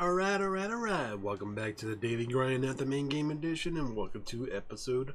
Alright, alright, alright. Welcome back to the Daily Grind Anthem End Game edition, and welcome to episode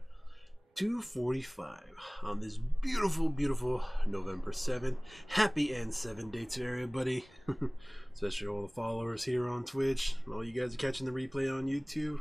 245 on this beautiful, beautiful November 7th. Happy N7 day to everybody, especially all the followers here on Twitch. All you guys are catching the replay on YouTube.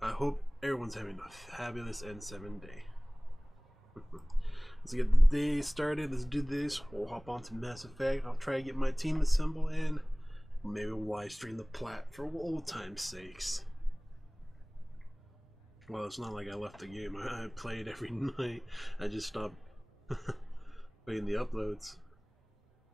I hope everyone's having a fabulous N7 day. Let's get the day started. Let's do this. We'll hop on to Mass Effect. I'll try to get my team assembled and Maybe we'll live stream the plat for old time's sakes. Well, it's not like I left the game. I, played every night. I just stopped playing the uploads.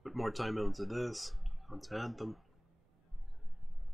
Put more time into this, onto Anthem.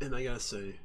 And I gotta say,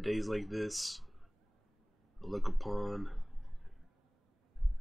days like this, I look upon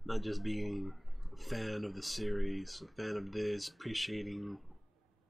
not just being a fan of the series, a fan of this, appreciating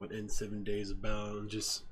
what N7 days about, and just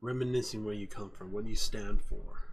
reminiscing where you come from, what you stand for,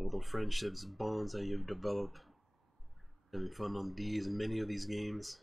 all the friendships, bonds that you've developed, having fun on these and many of these games.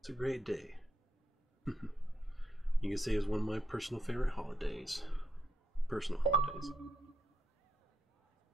It's a great day. you can say it's one of my personal favorite holidays. Personal holidays.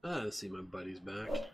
Ah, let's see my buddy's back.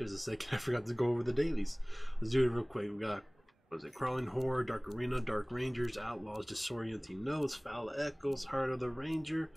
Just a second, I forgot to go over the dailies. Let's do it real quick. We got, was it Crawling Horror, Dark Arena, Dark Rangers, Outlaws, Disorienting Notes, Foul Echoes, Heart of the Ranger,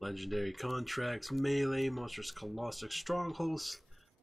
Legendary Contracts, Melee, Monsters Colossus, Strongholds,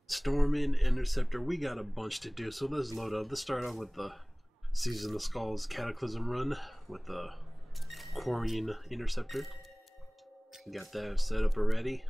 Storming, Interceptor. We got a bunch to do, so let's load up. Let's start off with the Season of Skulls Cataclysm run with the Quarian Interceptor. Got that set up already.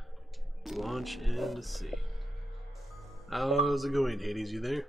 Launch and see. How's it going, Hades? You there?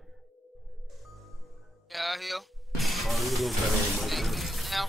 Yeah, I hear. Oh, a little better on my phone. Now?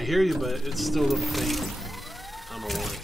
I hear you, but it's still a little faint. I don't know why.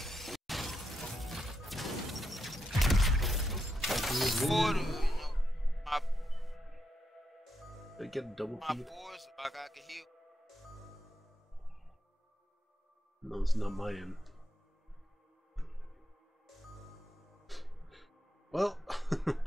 You know, my, I get a double my key? boys, like I can hear. No, it's not my end. Well,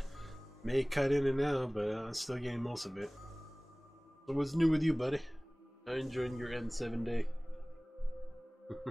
May cut in and out, but I'm still getting most of it. So what's new with you, buddy? How enjoying your N7 day?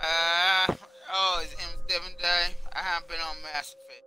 uh, oh, it's N7 day. I haven't been on Mass Effect.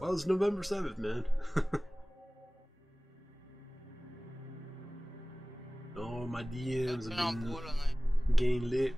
Well, it's November 7th, man. oh, my DMs have been been getting lit.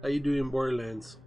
How you doing in Borderlands?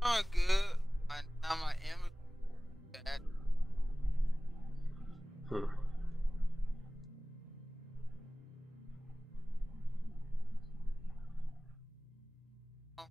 Oh, good.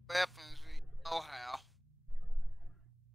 Weapons, we know how.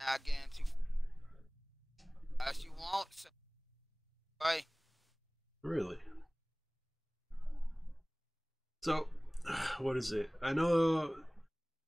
I guarantee. As you want, so, right? Really? So, what is it? I know.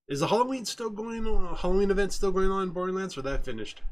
Is the Halloween still going on? Halloween event still going on in Borderlands, or that finished?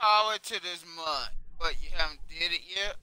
All to this month, but you haven't did it yet.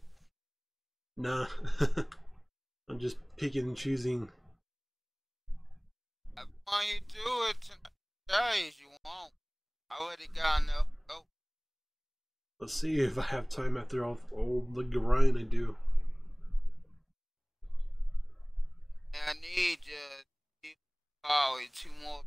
Nah. I'm just picking and choosing. Why you do it today you won't. I already got enough. Oh, Let's see if I have time after all, all the grind I do. I need you. Probably two more.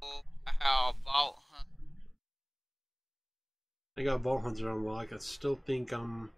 people. I have a vault hunt. I got Vault Hunter unlocked. I still think I'm.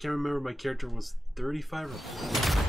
Can't remember my character was 35 or 40.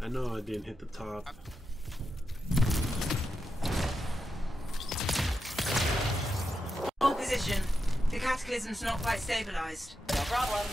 I know I didn't hit the top. Hold position. The cataclysm's not quite stabilized. No problem.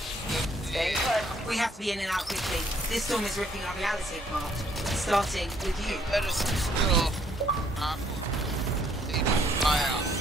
Stay put. We have to be in and out quickly. This storm is ripping our reality apart. Starting with you. Better some stuff. I'm gonna take this fire. Uh,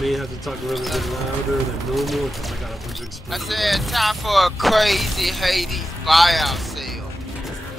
may have to talk a little bit louder than normal because I got a bunch of I said time for a crazy Hades buyout sale.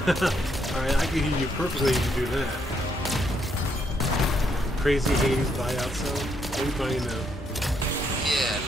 Alright, I can hear you perfectly if you do that. Crazy Hades buyout sale. What are you buying now? Yeah.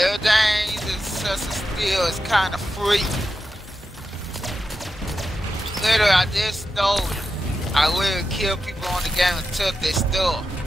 Everything that's such a steal is kind of free. Literally, I just stole it. I will kill people on the game and took their stuff.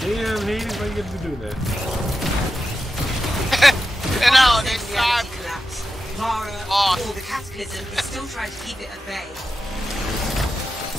Damn, Hades, why you get to do that? and now they the side reality Mara, Oh. or the Cataclysm, is still trying to keep it at bay.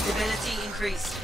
Stability increased.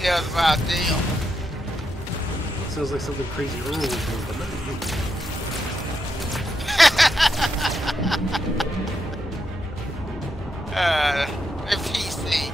tells about them. Sounds like something crazy Earl would do, but not you. Uh, PC.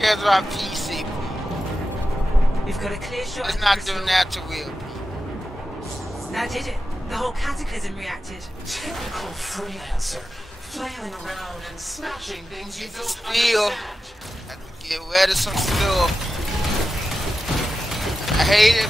Here's my PC. We've got a clear shot. It's at not the crystal. doing that to Will. That did it. The whole Cataclysm reacted. Typical freelancer, flailing around and smashing things you don't Feel. understand. Have to get rid of some stuff. I hate it.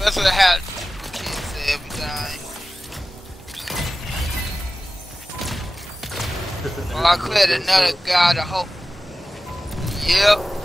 That's what I had kids say every time. Well, I cleared another guy to hope. Yep.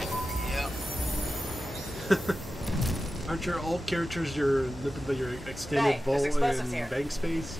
Yep. Aren't your alt characters your nothing but your extended Hey, bow and here. bank space?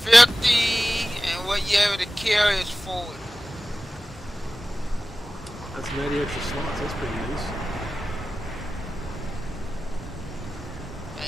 50, and what you able to carry is 40. That's 90 extra slots. That's pretty nice.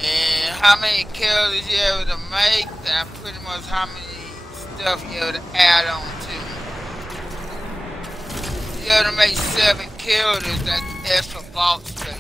And how many calories you able to make, that's pretty much how many stuff you able to add on to. You able to make seven calories, that's extra vault space.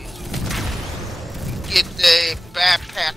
Get the backpack.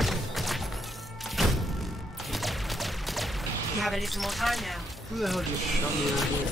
You have a little more time now. Who the hell just shot me out here?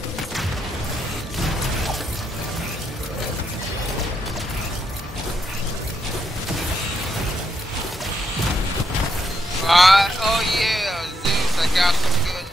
Right? Oh yeah, Zeus, I got some good.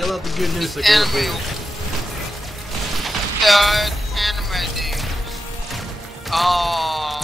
Yell out the good news. Like Anime. everybody- Yeah, anime dude. Um,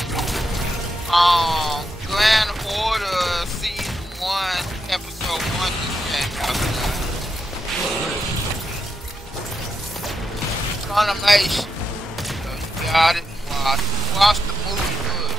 um, Grand Order Season 1, Episode 1 just came out today. Funimation. So you got it. Watch, watch the movie good.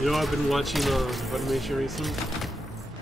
You know, I've been watching uh, Funimation recently.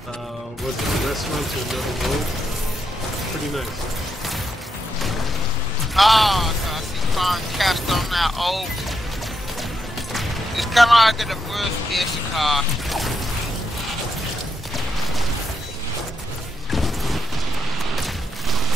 Uh, Uh, was it a restaurant to another world? Pretty nice. Oh, I see fine cast on that old. It's kind of like the Bruce Ishikar.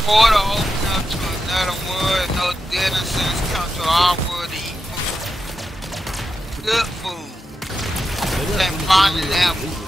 Portal open up to another world. No denizens come to our world to eat food. Good food. They got Can't some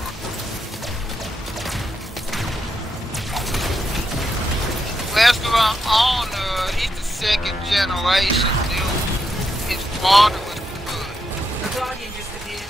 Restaurant owner, he's the second generation dude. His father was good. The Guardian just appeared.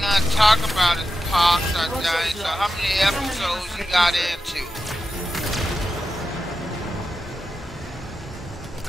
gonna talk about his pops or things, so how many episodes you got into?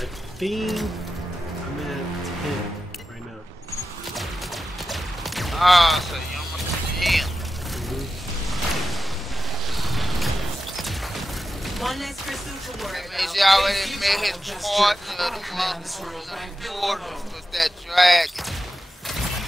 I think Ah, so you almost in. One less crystal to worry Means about. he already made his part of the board was that dragon.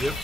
Yep.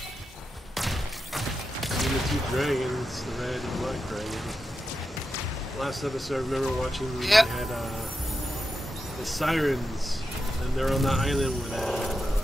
And the two dragons, the red and black dragon. Last episode, I remember watching, we Yep. had uh, the sirens, and they're on the island with that, uh,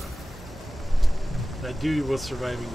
that dude was surviving.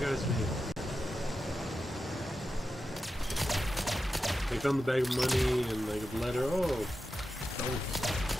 His name. They found the bag of money and like a letter. Oh, don't,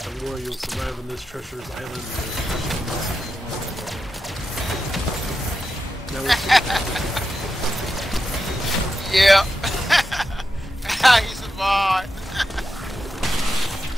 don't worry, you'll survive on this treacherous island. Yeah. he survived.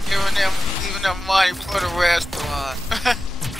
giving them giving them money for the restaurant.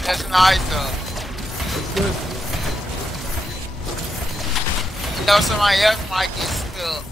That's nice though. Know somebody else might get stuck.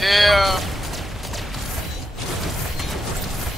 Yeah.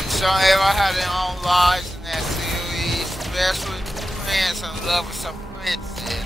Some everybody had their own lives in that series, especially. prince in love with some princess.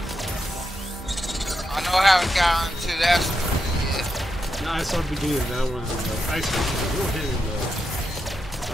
I know how it got into that story. yet. No, I saw the beginning of that one. in the ice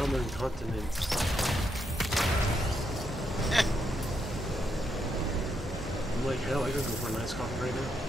cream. We were hitting the southern continent. I'm like, hell, I could go for a nice coffee right now.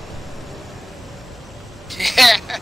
Yeah,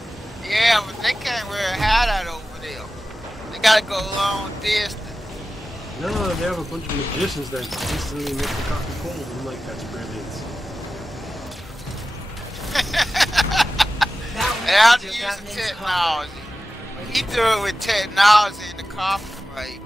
yeah, but they can't wear a hat out over there. They gotta go long distance. No, they have a bunch of magicians that instantly make the coffee cold. I'm like, that's brilliant. That one Without is your using technology. He threw it with technology in the coffee place.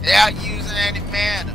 Without using any mana.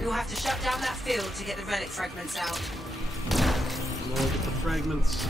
You'll have to shut down that field to get the relic fragments out. I'm get the fragments.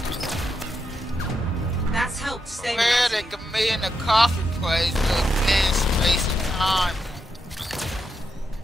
That's helped Where stabilize they can be in the coffee place to expand space and time.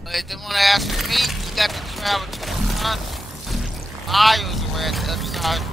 But if they want to ask for meat, you got to travel to the country. Miles away at the other side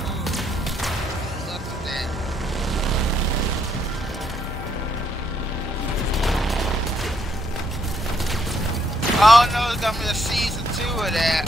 Oh no, there's gonna be a season two of that.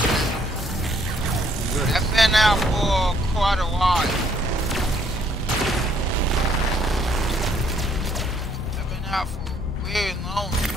That's been out for quite a while. I've been out for very long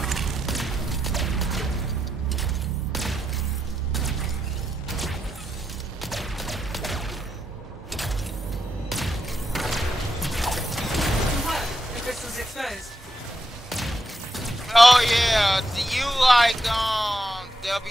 like um WWE?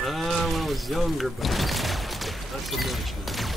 Uh, when I was younger, but not so much, man.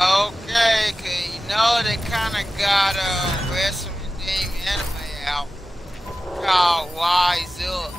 Okay, cause you know they kinda got a wrestling theme anime out called Rise Up.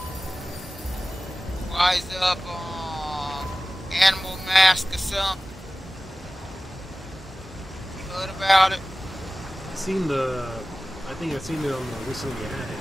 Rise Up on Animal Mask or something. Heard about it? I seen the. I think I've seen it on the recently had it.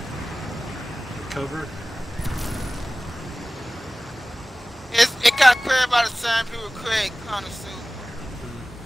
The cover. It's, it got created by the same people who created Konosuba.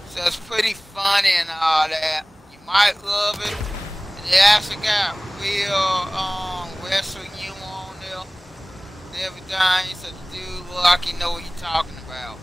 So it's pretty funny and all that. You might love it. And they actually got real um wrestling humor on there. And everything. So the dude look like he know what you're talking about.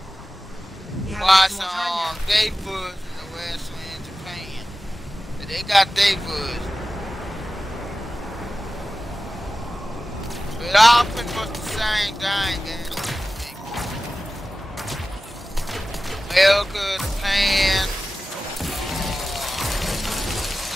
You Watch more time um they version of wrestling in Japan. But they got their version. But all pretty much the same thing, man. America, Japan,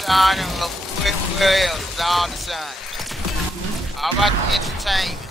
China, or where else, it's all the same. All about the entertainment.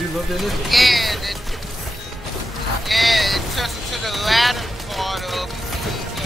You love that movie? Again, it, again, it touches to the latter part of it.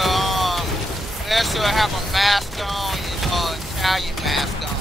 Um, let's still have a mask on, you know, Italian mask on.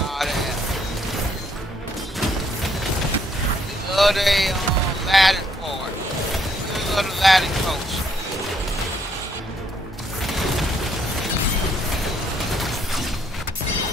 All that. The other um, Latin part. The other Latin culture.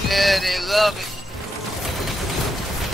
Yeah, they love it.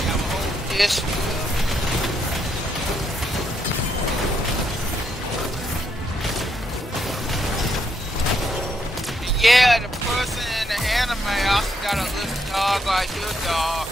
Have a whole dish Yeah, the person in the anime also got a little dog like your dog.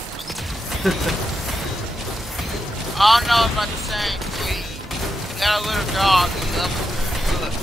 I don't know about the same breed. He got a little dog he loves it good.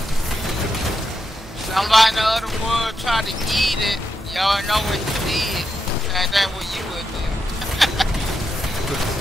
Somebody in the other world tried to eat it. Y'all know what he did. And that's what you would do.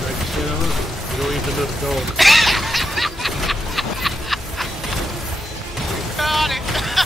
Like, you know, you don't even know the dog. Got it.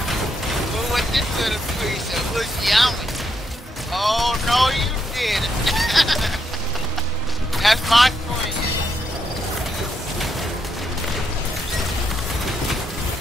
this little piece of. Oh no, you didn't. That's my friend.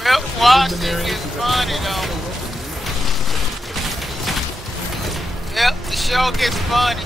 Well, Washington is funny though. Yep, the show gets funny.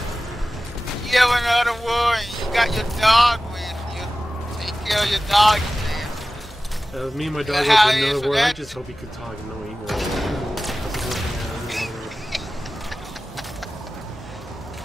You have another war and you got your dog with you. Take care of your dog, man. Uh, me and my dog was another war. I just hope he could talk and know English. That's the one thing I really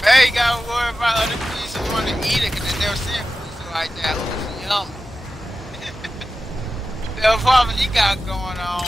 Hey, you gotta worry about other creatures want to eat it because they never seen creatures like that. Was yum. the problem you got going on?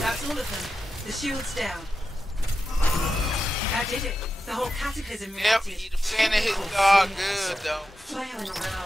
That's all of them. The shield's down. That did it. The whole cataclysm Yep, reacted. defended his dog good though.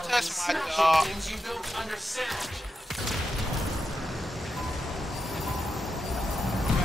Touch my dog. you don't understand.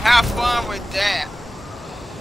Have fun with that.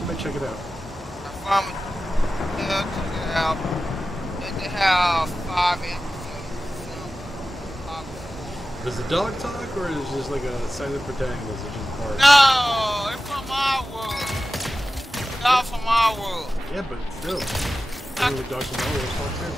Let me check it out. Have fun with yeah, check it out. And they have five episodes. so, Does the dog talk, or is it just like a silent protagonist that just barks? No, it's from our world. Not from our world. Yeah, but still. I think the dogs from Melrose talk too.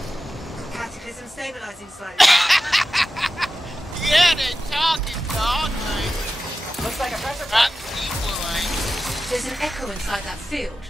Cataclysm stabilizing slightly. Yeah, they're talking dog thing. Looks like a pressure Not people like. There's an echo inside that field.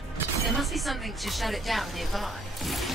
There must be something to shut it down nearby.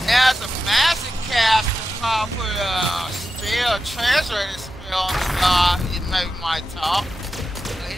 There's a massive cast that probably put a spell, translating spell on uh, the guy. It maybe might talk.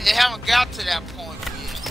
They haven't got to that point yet.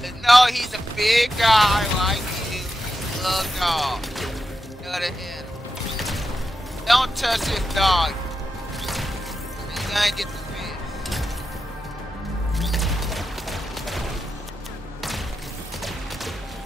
They know he's a big guy like you. Little dog. It in. Don't touch his dog. He's gonna get the fish.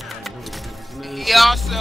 I know what his name He also,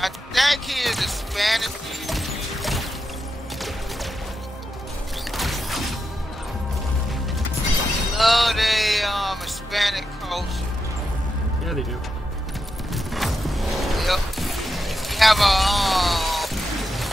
I think he is a Spanish dude. Love the um, Hispanic culture. Yeah, they do. Yep. He have a, um,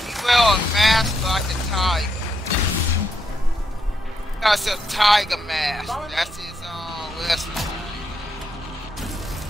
he wear a mask like a tiger. That's a tiger mask. That's his um, wrestling.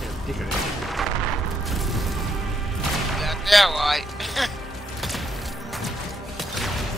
Yeah, dick it. Got that right.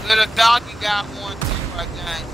Little donkey got one too, I think.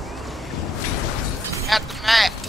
At the match.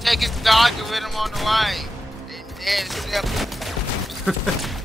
Take his donkey with him on the way. Then dead so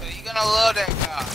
you're gonna love that guy.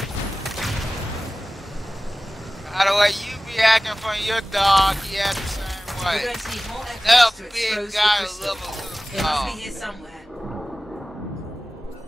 By the way, you be acting from your dog, he act the same way. going to need more That big guy love a little must dog. somewhere.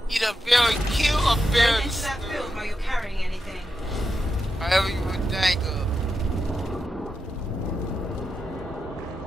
Either very cute or very stupid. field you're carrying anything. However you would think of.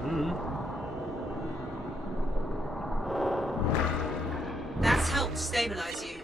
Mm-hmm. That's helped stabilize you.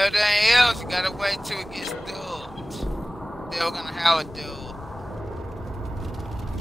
Everything else, you gotta wait till it gets dubbed. They're gonna have a dub.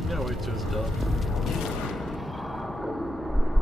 Yeah, wait till it's done.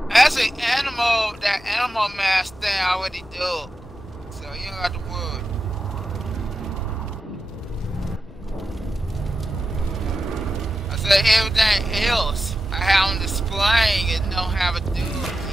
That's an animal, that animal mask thing already dubbed. So you don't have to worry. I said everything else, I have on display and don't have a dub yet. The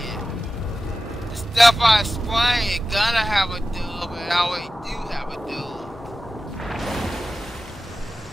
stuff I explain, it gonna have a dub, and I already do have a dub.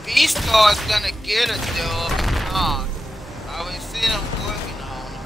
Beastars is gonna get a dub, and not. I already see them working on it.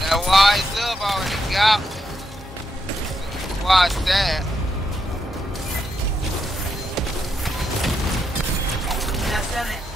That rise up already got you watch that.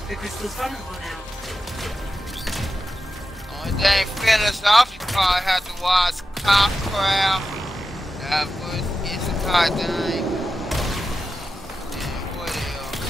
The crystal's vulnerable now. Only thing finished off, you probably have to watch Cop Cockcraft. That was Isekai Dang. And what else?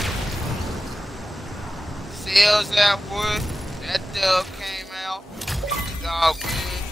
Cells at Work. That dub came out. It's all good.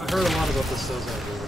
I heard a lot about the sales out there.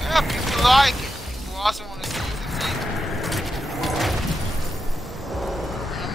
Yeah, people like it. People also want to see the sequel. I don't mind it. Oh, they already got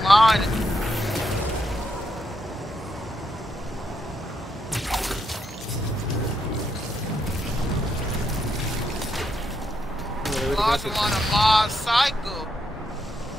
Also this on a Mob Psycho.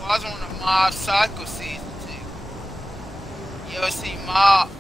Also on a Mob Psycho season two. You ever see Mob?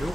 Nope.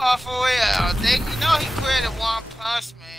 Oh, for real. They, you know he created One Punch Man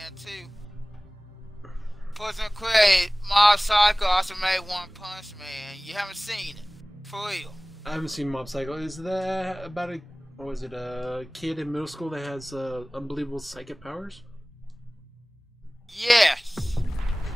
Person Craig, Mob Psycho also made One Punch Man. You haven't seen it. For real. I haven't seen Mob Psycho. Is that about a what was it? A kid in middle school that has uh, unbelievable psychic powers? Yes.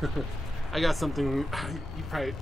I got something. You probably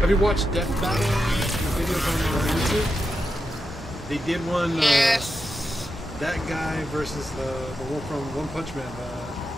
have you watched Death Battle the videos on uh, YouTube? They did one. Uh, Yes. That guy versus the the one from One Punch Man, uh,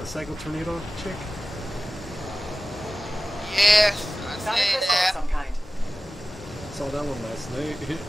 the Psycho Tornado chick. Yes. I Found a seen crystal of that. some kind. Saw that one last night.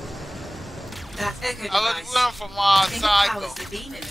That echo I was device. rooting for I Mob Psycho. powers the beam in it.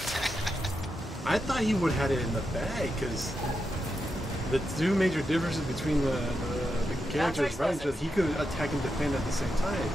I thought he would have had it in the bag because the two major differences between the, the, the characters, right? explosives. Just he could attack and defend at the same time.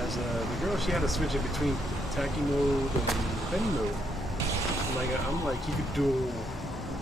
As uh, the girl, she had to switch it between attacking mode and defending mode. I'm like, I'm like, he could do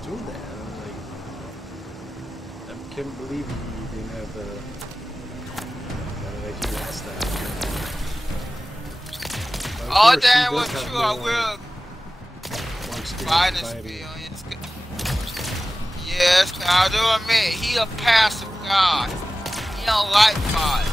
do that. Like, I can't believe he didn't have the. Uh, that he lost that. Of All course, he that does was have true. I will more experience buy this Yes, I do admit he a passive god. He don't like fight.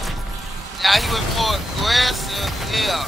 Now he was more aggressive, yeah.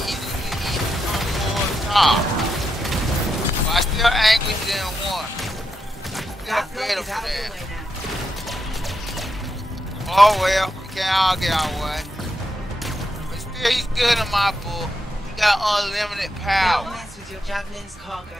He come more top. But I still angry he didn't win. Still That block better is for of that. the way now. Oh well, we can't all get our way. But still, he's good in my book. He got unlimited Don't power. mess with your javelin's cargo.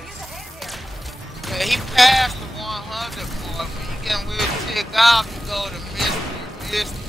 Yeah, he passed the 100 mark. When you get real ticked off, you go to mystery, mystery.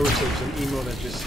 I wish there was an email that just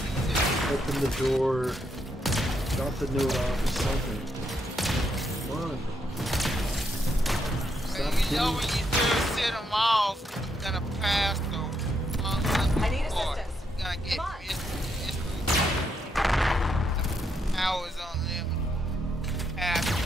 opened the door, dropped the note off or something. Come on. Stop And you know when you do set them off, you're gonna pass the 100 I need assistance. You're gonna get Come on. mystery, mystery. Power is unlimited. Pass it.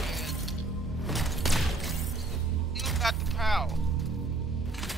You got the power.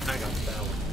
I got that one.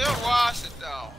Still watch it though.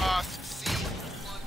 Watch season one.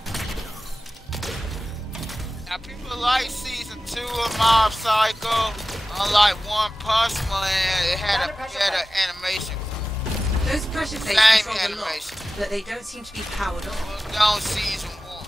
Now people like season two of Mob Psycho. Unlike One Punch Man, it had a better animation. Those pressure plates Same control the lock, animation. but they don't seem to be powered on. was down season one.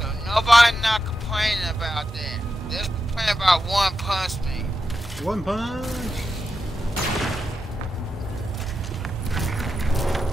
So nobody not complaining about that. They're complaining about One Punch Man. One punch!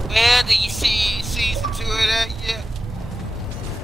Well, did you see season two of that yet?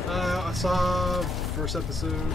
Uh, I saw first episode.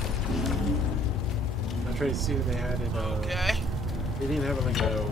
I tried to see if they had it. Uh, Okay. They didn't have it like a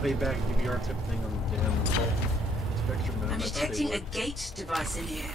playback DVR type thing on the damn Spectrum. but I'm I detecting a gate device in here.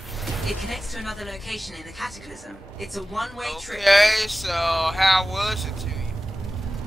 It connects to another location in the Cataclysm. It's a one-way trip. Okay, so how was it to you?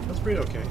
That's pretty okay.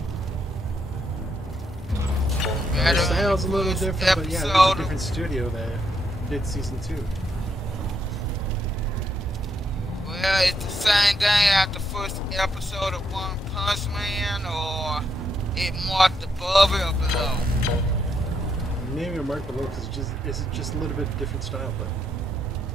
The style's a little different, but yeah, there's a episode different studio that did season two. Well, it's the same thing after the first episode of One Punch Man, or it marked above it or below. Maybe a mark below because it's just it's just a little bit different style, but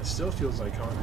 it still feels iconic.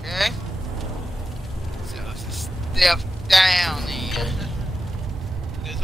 Okay? So it's a step down then.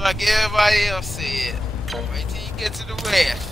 Like everybody else said. Wait till you get to the rest.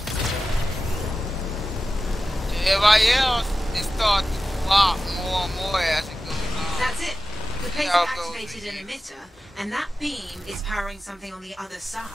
Everybody else, it starts to drop more and more as it goes on. That's it. The place Now has go activated to an emitter, and that beam is powering something on the other side.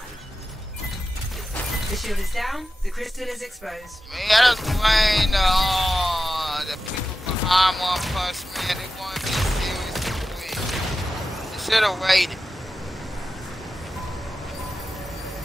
The shield is down, the crystal is exposed. Man, I just blame the, uh, the people behind One Punch Man. They want to be serious and. They should have waited.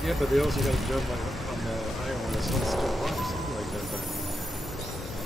Yeah, but they also got a jump on, on the iOS on still or something like that. But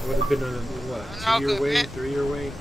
it would have been on a what two-year wait, eh, three-year wait.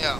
Yeah.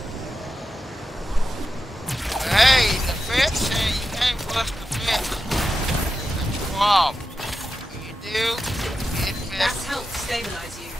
Hey, the fence said you can't bust the fence. That's your. You do. That's helped stabilize you.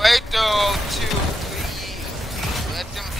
Wait though Two.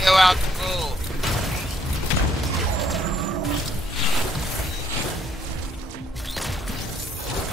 Go out the pool.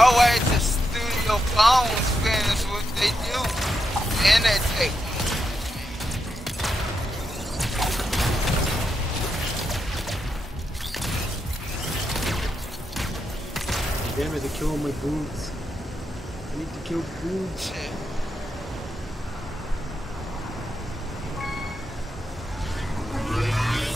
Oh wait, the studio phones finish what they do. And they take Damn it, they killed my boots. I need to kill boots. Shit.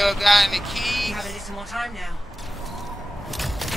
Still got any You keys? have a little more time now.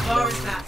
Laura's back.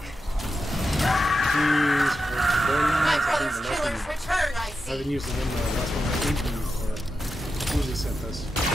Keys, My I brother's think the last killers one, return, I I see. haven't used them the last one I think you, uh, sent us.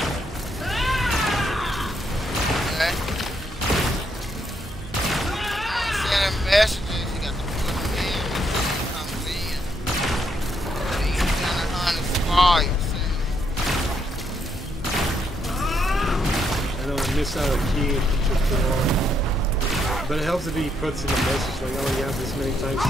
But it helps if he puts in the message like, oh, you have this many times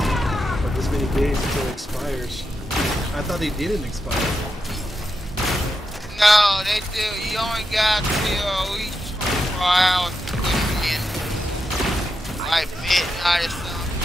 or this many days until it expires. I thought they didn't expire. No, they do. You only got till least 24 hours to put them in. Like midnight something.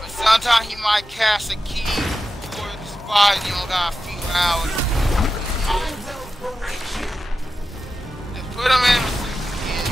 But sometimes he might cast a key for the spot you only got a few hours. Put them in again.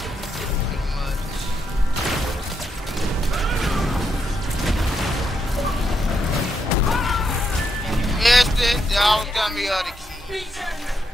Missed it, there always gonna be other keys.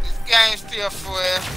This game's still fresh.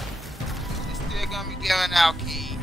It's still gonna be giving out keys.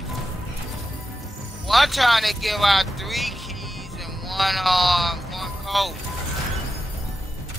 One time they give out three keys and one uh one code.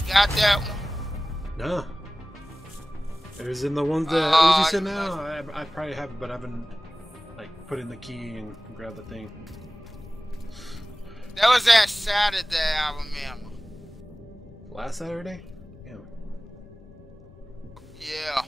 Got that one? No. It was in the ones that Oh, Uzi sent now. I, I probably have it, but I haven't like put in the key and grabbed the thing. That was that Saturday, I remember. Last Saturday? Yeah. Yeah.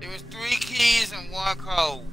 It was three keys and one code.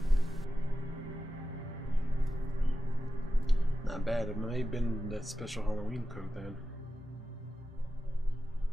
Not bad. It may have been that special Halloween code then.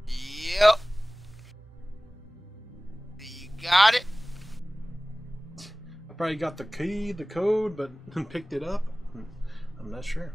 Yep. Got it? I probably got the key, the code, but picked it up. I'm not sure.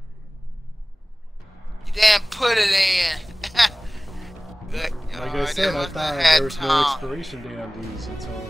You didn't put it in. Good. Like I said, I thought there was no expiration date on these until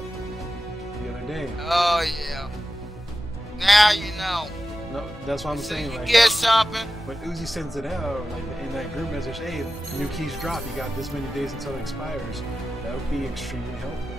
the other day. Oh yeah. Now you know. No, that's what I'm So saying. you Like, get something. when Uzi sends it out, like in that group message, hey, new keys drop. You got this many days until it expires. That would be extremely helpful.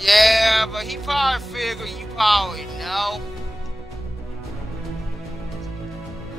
Yeah, but he probably figured you probably know.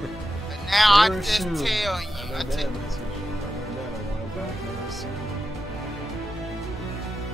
But now I just tell you. I tell that. I learned that back.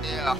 Yeah.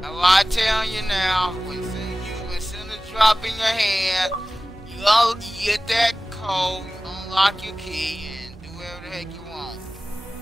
Now I tell you now, when soon you when soon as drop in your hand, you go get that code, you unlock your key and do whatever the heck you want.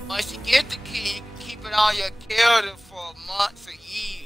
Once you get the key, you can keep it on your character for months or years.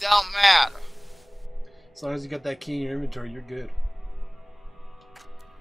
Don't matter. As long as you got that key in your inventory, you're good.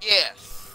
Yes.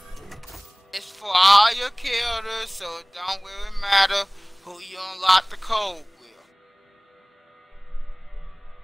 It's for all your characters, so it don't really matter who you unlock the code with.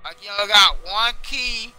Like you only got one key,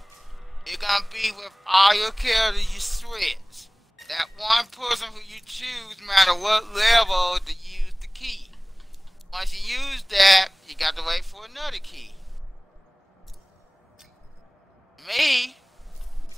it's gonna be with all your characters you switch. That one person who you choose, no matter what level, to use the key. Once you use that, you got to wait for another key. Me,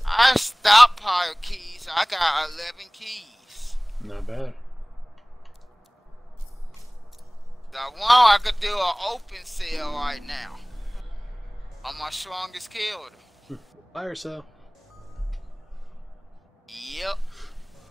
I stockpile keys. I got 11 keys. Not bad. The one I could do an open sale right now. On my strongest killer. Fire sale. Yep.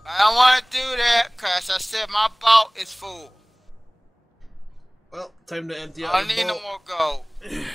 I don't want to do that because I said my vault is full. Well, time to empty out I need no vault. more gold.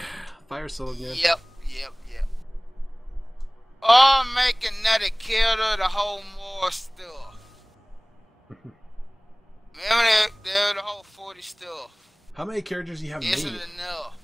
Fire sale again. Yep, yep. Or make another killer to hold more stuff. Remember that there the whole 40 stuff. How many characters do you have Isn't made? enough.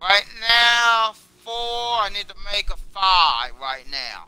Right now, four. I need to make a five right now.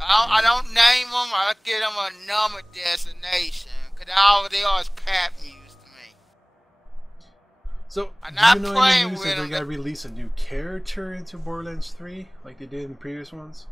I don't, I don't name them. I give them a number designation. Cause all they are is pap music. So, I'm not you know playing any news with that they're gonna release a new character into Borderlands 3, like they did in the previous ones?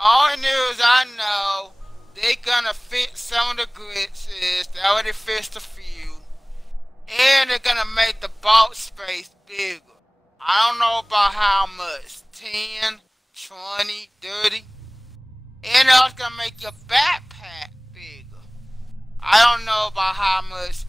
All news I know, they gonna fix some of the glitches. They already fixed a few, and they're gonna make the vault space bigger. I don't know about how much 10, 20, 30. And they're also gonna make your backpack bigger. I don't know about how much.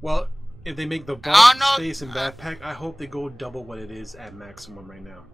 Well, if they make the vault space and backpack, I hope they go double what it is at maximum right now.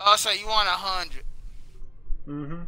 Also, you want a hundred. Mm-hmm.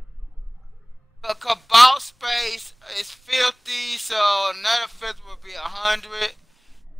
A cabal space is 50, so another 50 would be a 100.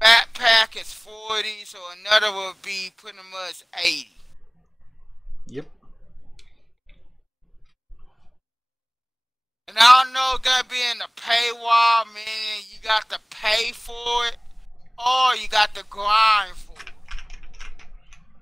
Backpack is 40, so another would be pretty much 80. Yep. And I don't know it's gonna be in the paywall, meaning you got to pay for it, or you got to grind for it.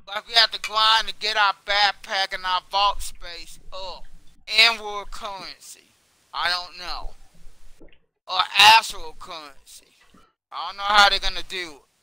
Like we have to grind to get our backpack and our vault space up. And world currency. I don't know. Or actual currency. I don't know how they're gonna do it.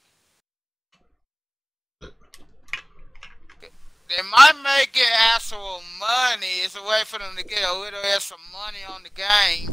They might make it actual money. It's a way for them to get a little extra money on the game.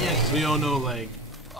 Yeah, 'cause we all know like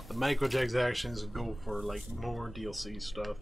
the microtransactions go for like more DLC stuff.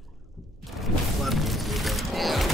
A lot of games. Yeah.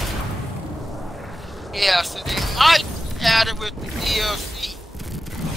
Yeah, so they might add it with the DLC.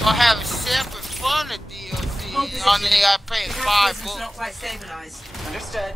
Or have it separate from the DLC. Hold You know, and position. they gotta pay The five cataclysm's bucks, not quite stabilized. Understood.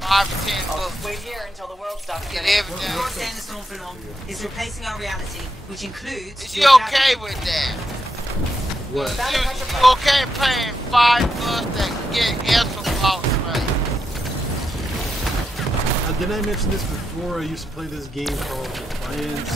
Five to ten I'll bucks. just wait here until the world stops Get spinning. We everything. can't stay in the storm for long. It's replacing our reality, which includes. Is your you okay shadow. with that? What? You, you okay paying five plus that get extra box space? Uh, did I mention this before? I used to play this game called Defiance,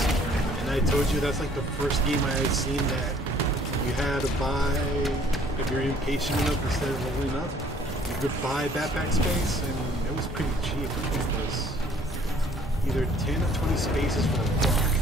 and I told you that's like the first game I had seen that you had to buy if you're impatient enough instead of leveling up. You could buy backpack space, and it was pretty cheap. It was either 10 or 20 spaces for a block.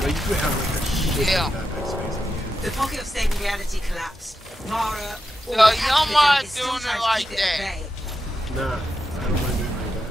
But you could have like a shit Yeah. of backpack space at the end. The pocket of stable reality collapsed. Mara. So or the you don't mind is still doing it trying like that? bay. Nah, I don't mind doing it like that.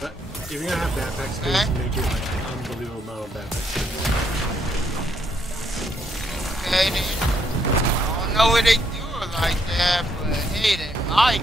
But if you're gonna have backpack space, Okay. make it like an unbelievable amount of backpack space. Okay then. I don't know what they do it like that, but hey, they might.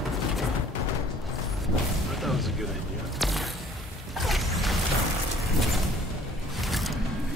I thought it was a good idea.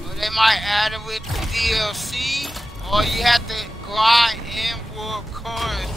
Or they might add it with the DLC, or you have to grind in world currency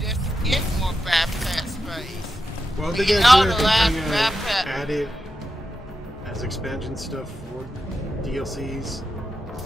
just to get more backpack space. Well, they you gotta know the last backpack- add it as expansion stuff for DLCs.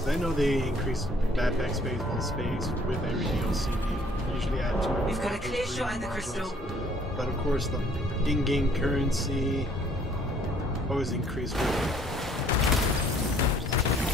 I know they increase backpack space, wall space with every DLC. They usually add two. We've got a clear shot at the modules. crystal. But of course, the in-game currency always increases with it.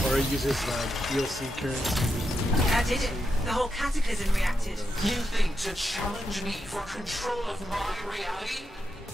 Or it uses uh, DLC currency. That did it. The whole cataclysm reacted. You think to challenge me for control of my reality?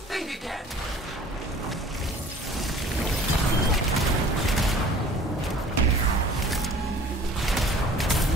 Think again.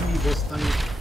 Amigos también. I'll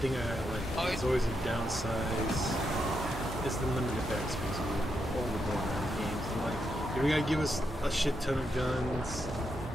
thing I Oh, is always a downsize. Is the limited backspace all the Borderlands games. And like, if you're gonna give us a shit ton of guns,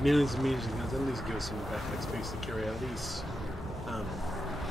millions and millions of guns, at least give us some backpack space to carry at least um,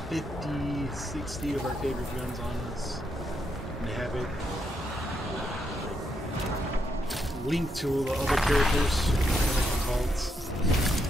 50, 60 of our favorite guns on us, and have it like, linked to all the other characters, like the cults.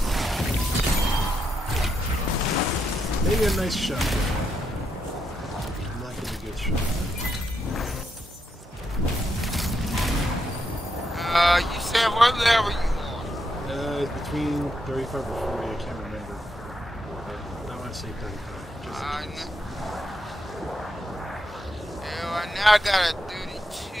I got a 32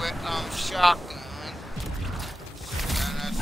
with um shotgun. Nice.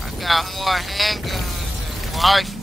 I got more handguns and rifles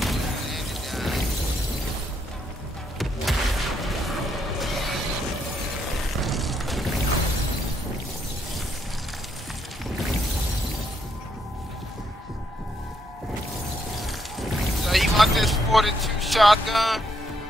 So you this 42 shotgun?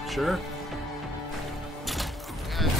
Sure. Yeah.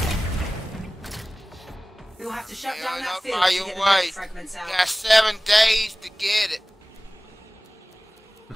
You'll have to shut Yeah, down that field by your get way. net fragments out. Got seven days to get it.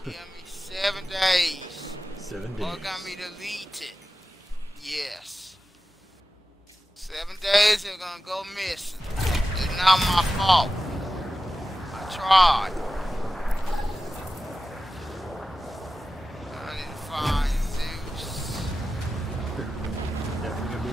Give me seven days. Seven Or days. got me to delete it. Yes. Seven days are gonna go missing. It's not my fault. I tried. Need Zeus. Definitely gonna be.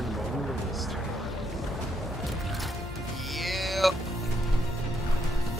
Yep.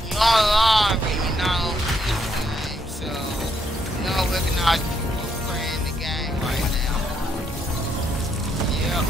You're but you're not on game, so recognize people playing the game right now. Yep.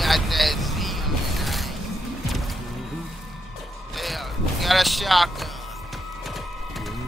Got that Z on name. Got a shotgun.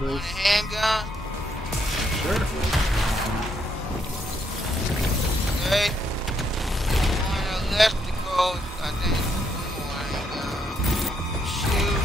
Want a handgun? Sure. Okay. On electrical, I think more handgun. Shoot.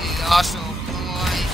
And uh, also shooting.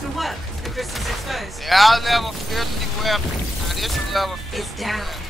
Good work. The crystal's exposed. They are level 50 weapons. Now this is level 50 It's down. weapons.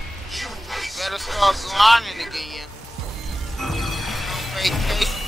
Better start grinding again. Vacation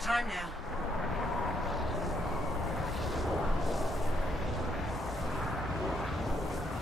time now.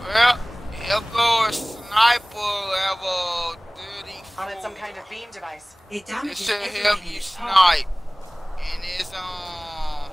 Well, here goes sniper level 34. On it some kind of beam device. It It damages should everything help in you its path. snipe. And it's on.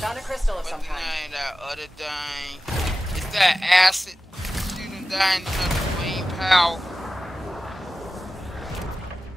Found a crystal of some the kind. name? That other thing. It's that acid shooting down the green power.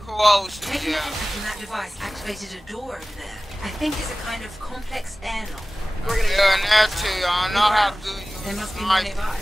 Corrosion, Taking yeah. the input from that device activated a door over there. I think it's a kind of complex airlock. We're gonna Yeah, and that too. I know how to you There must be more snipe. nearby.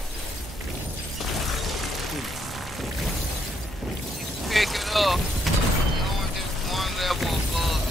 Pick it up. You're only just one level above.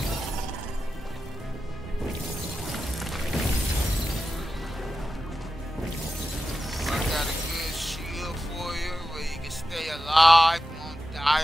I got a good shield for you where you can stay alive, won't die.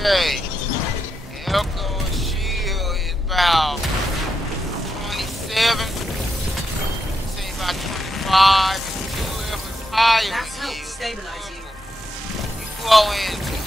Okay. Elko shield is about 27. Say about 25. If two levels higher That's than helped you, stabilize you. you grow into.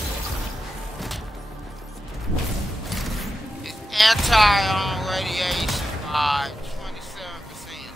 It's anti-on radiation by 27%.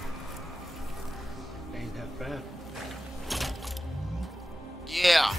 Ain't that bad. Yeah.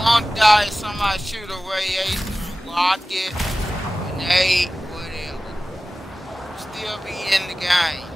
Won't die somebody shoot a radiation rocket, grenade, whatever. Still be in the game.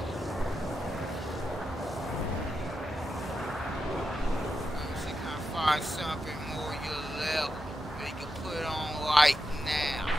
I can find something more your level that you can put on right now.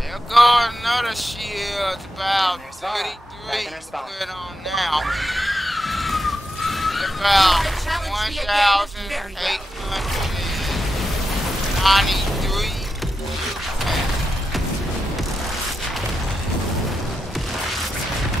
There go another shield. It's about There's Vara, back 33 in her spot. put on now. It's about You challenged me again. Very well. 1,893.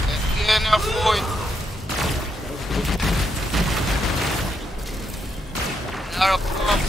That's good enough for you. Another purple.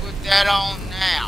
Put that on now.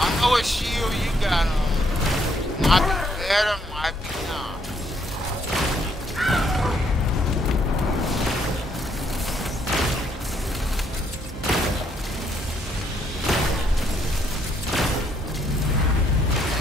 I know what shield you got um, on. Might be better, might be not.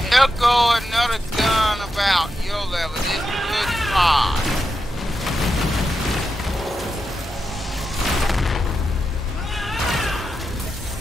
Here go another gun about your level. This is 35.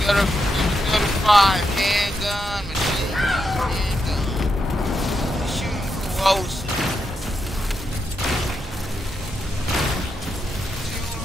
Got a 35 handgun, machine gun, handgun. Shooting corrosive.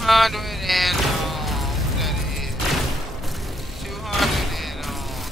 200 and, um, that is? 200 and, um,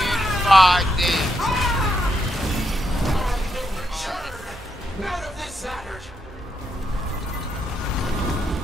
35 dead. None of this mattered.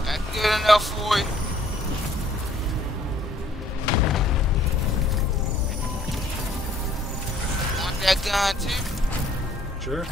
That's good enough Sure.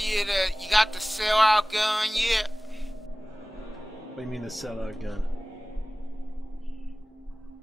You you got the sell out gun yet? What do you mean the sellout gun?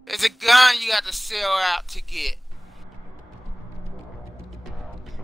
It's a gun you got to sell out to get.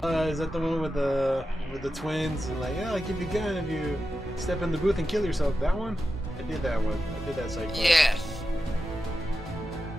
Uh, is that the one with the with the twins and like, yeah, I'll give you a gun if you step in the booth and kill yourself? That one? I did that one. I did that cycle. Yes.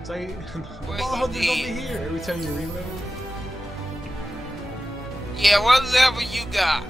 It's like, oh, there's over here. Every time you reload. Yeah, what level you got?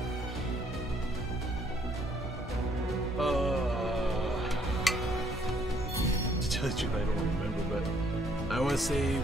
Uh, to tell you the truth, I don't remember, but I want to say,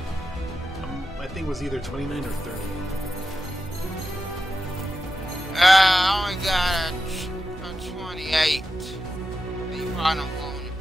um, I think it was either 29 or 30. Uh, I only got a, a 28. You probably don't want it.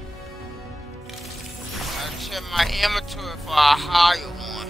check my inventory for a higher one.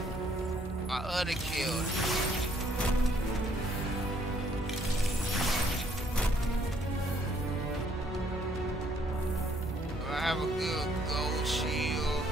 My other kills. I have a good gold shield?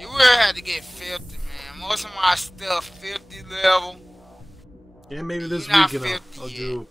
You really had to get 50, man. Most of my stuff 50 level. Yeah, maybe this weekend I'll, 50 I'll do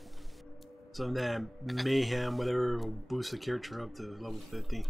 some of that mayhem, whatever will boost the character up to level 50.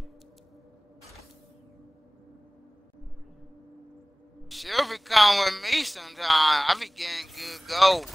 She'll be coming with me sometime. I be getting good gold.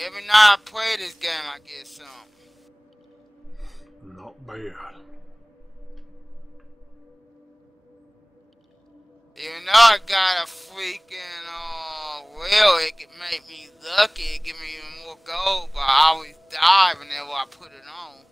Every night I play this game, I get some. Not bad. Even though I got a freaking, uh, well, it can make me lucky, it give me even more gold, but I always die whenever I put it on.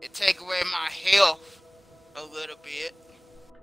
It take away my health a little bit.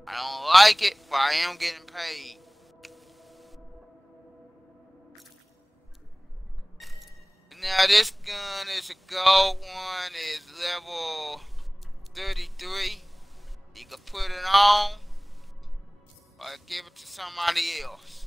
I don't like it, but I am getting paid. Now this gun is a gold one, is level 33. You can put it on or give it to somebody else.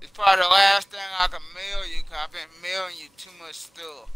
It's probably the last thing I can mail you because I've been mailing you too much stuff.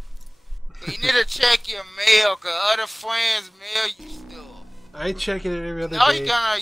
You need to check your mail because other friends mail you stuff. I check it every other No, day. you're gonna.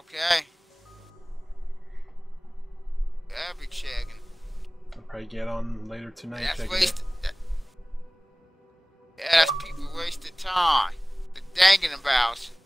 Okay. I'll be checking. Probably get on later tonight. That's wasted. That, yeah, that's people wasted time. They're thinking about you.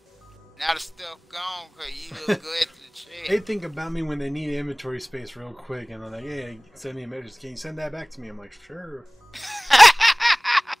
Now the stuff gone because you look good at the check. They think about me when they need inventory space real quick, and they're like, "Hey, send me a message. Can you send that back to me?" I'm like, "Sure." I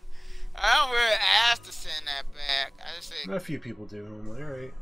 don't really ask to send that back. I just say, A few people do. I'm like, "All right."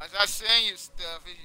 as I send you stuff, if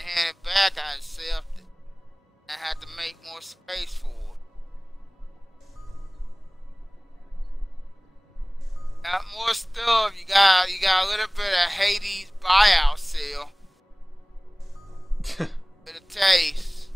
hand it back, I accept it. I have to make more space for it. Got more stuff. You got you got a little bit of Hades buyout sale. Bit of taste.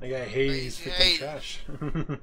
I got Hades Hades. trash.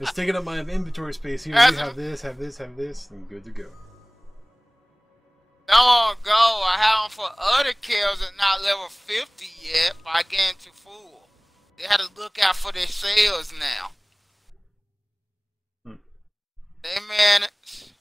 it's taking up my inventory space. Here, you have this, have this, have this, and good to go. Long ago, I had them for other kills that not level 50 yet, but I get into full. They had to look out for their sales now. Hmm. They managed.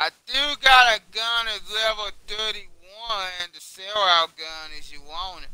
I do got a gun that's level 31, the sell out gun if you want it.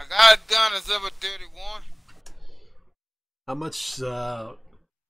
I got a gun that's level 31. How much? Uh,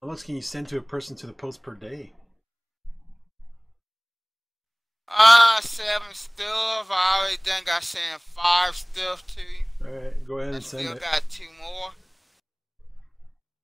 how much can you send to a person to the post per day? Ah, seven stuff. I already done got sent five stuff to you. All right, go ahead I and send still it. got two more.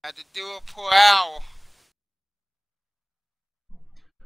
I have to do it per hour.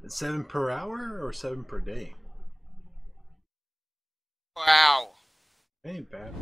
Seven per hour or seven per day? Per hour. Ain't bad.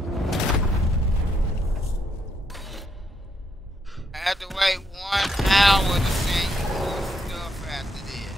I have to wait one hour to send you more stuff after this.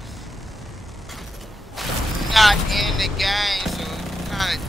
You're not in the game, so it's kind of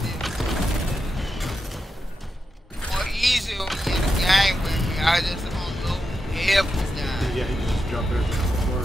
easy when you're in the game with me. I just unload everything. Yeah, you just drop everything on the floor.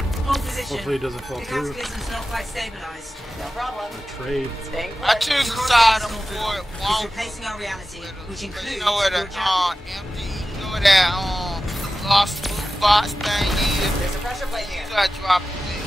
Hopefully it doesn't fall the through. cataclysm's not quite stabilized. No problem. Trade. Staying I choose The the side I'm horizontal for it field is replacing our reality, which includes You know where the uh, empty, you know where that um lost loot box thing is? There's a pressure plate here. So I drop it there.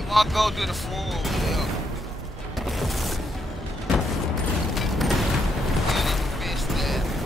You wanna go to the floor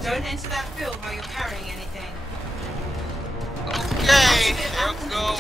Don't enter that field while you're carrying anything. Okay, I'll go.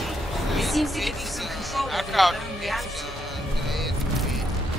It seems to give you some control over your own reality.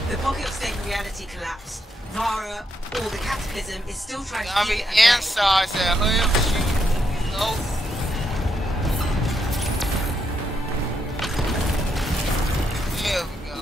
The pocket of state reality collapsed. Vara, or the cataclysm, is still trying to keep it away. inside, said, him. There we go.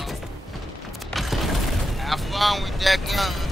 Have fun with that gun.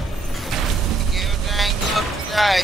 Everything up today.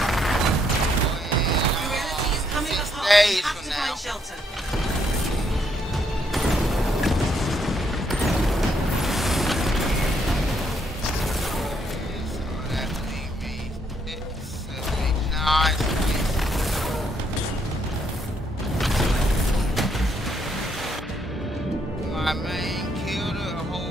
Coming Six days from now.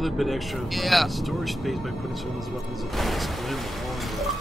Little bit extra Yeah. storage space by putting some of those weapons up on the split along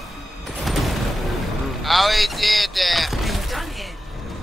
I already did that. And we're done here.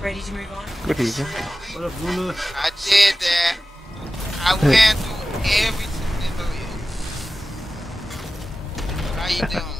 Ready to move on? Good evening. What up, Luna? I did that. I went through every scenario. How you doing?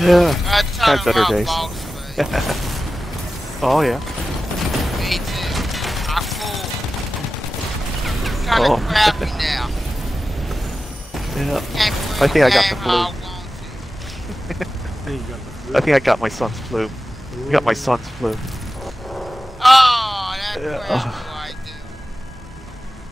Yeah. I Had talked better days. box fight. Oh yeah. Oh. Kinda Oh. crappy now. Yeah. I think I got game the how I flu. want to. Hey, you got? I think I got my son's flu. I got my son's flu. Oh, that's Yeah. crappy oh. right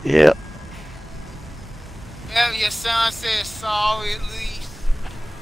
there. Yeah. Well, your son said sorry at least.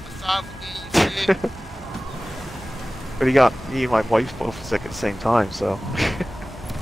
I'm sorry for getting you sick. But he got me and my wife both sick at the same time, so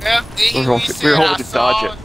Well, then We're he hoping- said we're I hoping to dodge saw it.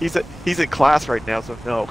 He's at, he's in class right now, so no.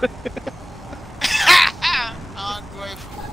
Ungrateful.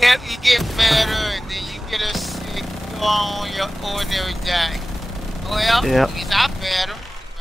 Yep, you get better and then you get a sick, go on your ordinary day. Well, Yeah. he's not better.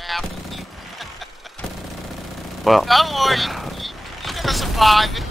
After you. well, Don't worry, you, you, you're gonna survive it.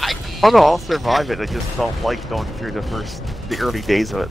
I did. oh no, I'll survive it. I just don't like going through the first, the early days of it.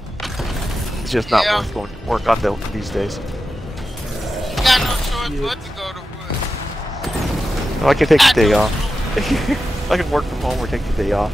It's just not Yeah. worth going to work on the, these days. You got no choice but to go to work. I can take the day off. I can work from home or take the day off.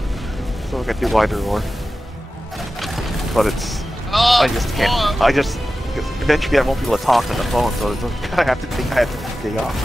So I can do either or. But it's, Oh, I just can't. I just, eventually I won't be able to talk on the phone, so I have to take, I have to take the day off.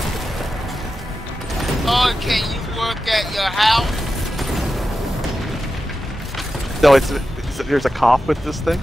Oh, can you work at your house? No, it's, it's there's a cough with this thing,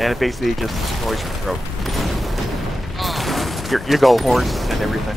and it basically just destroys your throat. Oh, You you go hoarse and everything.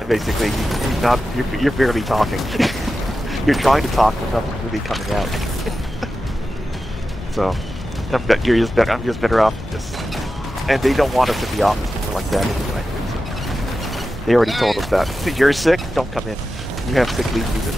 And basically, you, you're not you're, you're barely talking. you're trying to talk, but nothing's really coming out. so, I'm, you're just better, I'm just better off just. And they don't want us in the office like that anyway. So they already told us that. If you're sick, don't come in. You have sick leave, use it.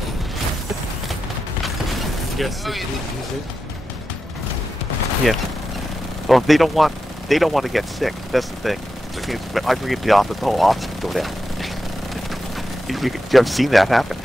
Yes, yeah. it? Yeah. Well, they don't want they don't want to get sick. That's the thing. But I bring it to the office, the whole office can go down. you, you, you have seen that happen.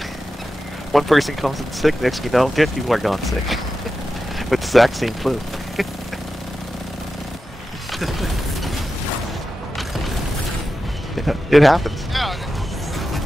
One person comes in sick, next you know, 10 people are gone sick. With the exact same flu. yeah, it happens. that,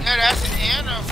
yeah, that's an animal.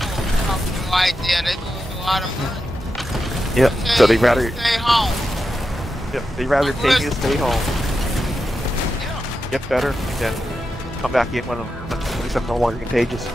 They lose a lot of money. Yeah. So they rather stay home. Yeah, they rather pay you to stay home, get better, and then come back in when, when at least I'm no longer contagious.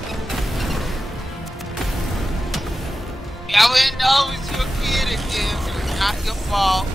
I wouldn't know it was your kid again, so it's not your fault.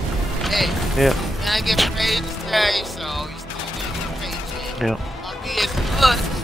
Hey, Yeah. man, I get paid to stay, so you still get your paycheck. Yeah. Won't be as it's.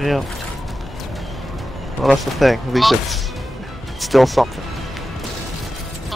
Yeah. Well, that's the thing. At least Oh. it's, it's still something.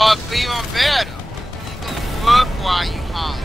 Or even better. You can work while you home.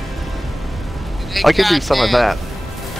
I can do some of that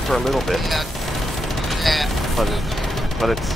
for a little bit, Yeah, that. but it, but it's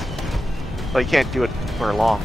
well, you can't do it for long.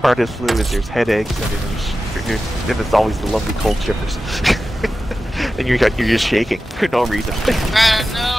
Part of flu is there's headaches and then there's, there's then there's always the lovely cold shivers, and you're you're just shaking for no reason.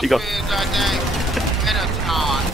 You go- I think, winter time.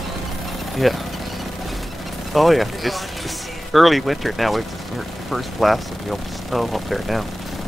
yeah. Oh yeah. It's, it's early winter now. It's the first blast of real snow up there now,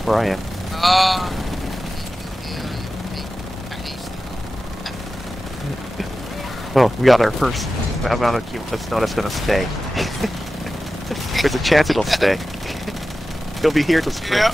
where I am. Uh, I hate snow. Well, we got our first amount of cumulative snow that's gonna stay. There's a chance it'll stay. It'll be here till spring. Yep.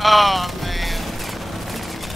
oh man.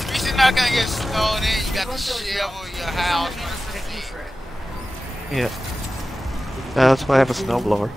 At least you're not gonna get snowed in. You got to shovel your house. Someone else with a key for it. Yeah. Uh, that's why I have a snowblower.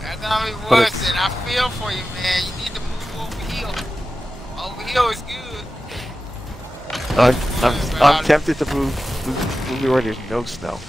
That's gonna be But worse, it's- and I feel for you, man. You need to move over here. Over here is good. I'm, I'm, I'm tempted to move, move, move where there's no snow.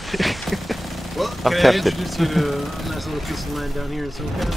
Well, I'm can I tempted. introduce you to a nice little piece of land down here in SoCal?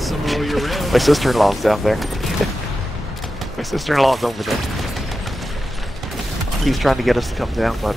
Summer all year round. My sister-in-law's down there. My sister-in-law's over there. He's trying to get us to come down, but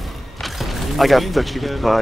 I got mean touched you with my-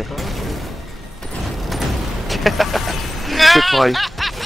with my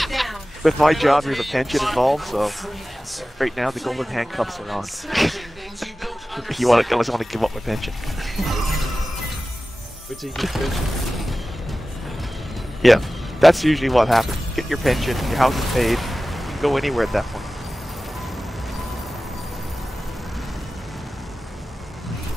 Down. with my job there's a pension involved, so right now the golden handcuffs are on. Smashing things you If you want to, unless I want to give up my pension. Wait till you get pension. Yeah, that's usually what happens. Get your pension, your house is paid, you can go anywhere at that point.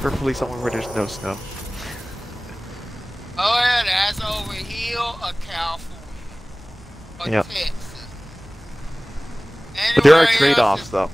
Preferably somewhere where there's no snow. Oh yeah, that's over here or California. Or Yep. Texas. But there are trade-offs though.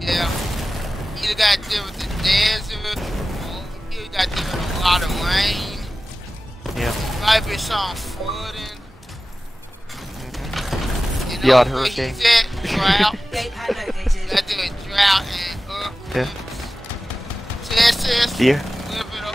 Yeah. Either got to deal with the desert, or you got to deal with a lot of rain. Yeah. Might be some flooding. Mm-hmm. You know, The odd hurricane. he's drought. Gate pad located. got to do a drought and Yeah. Earthquakes. Texas, Yeah. a little bit of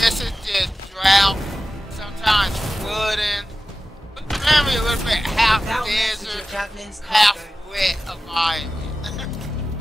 Texas just drought, sometimes flooding. But maybe a little bit half That desert, of Javelin's half wet environment.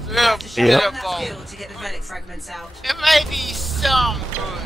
You little have to show bit Yeah. of that both. to get the relic fragments out. It may be some hurricane.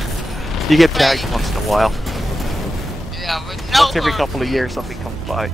You get tagged once in a while. Yeah, but no Once every couple of years something comes by.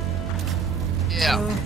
Yeah. Mm.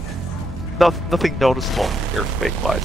No, nothing noticeable earthquake wise.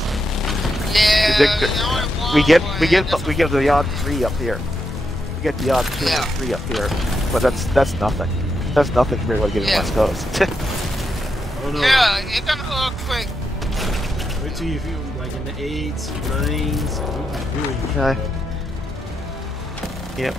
Yeah, They- the only one We get we get we get the odd three up here. We get the odd two Yeah. or three up here. But that's that's nothing. That's nothing compared to what you get in Yeah. West Coast. Oh no. Yeah, it's an earthquake. Wait till you feel like in the eights, nines, and really. Okay. yep.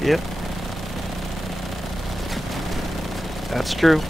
Yep. That's true.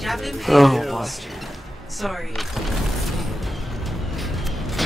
Oh payload lost. Sorry.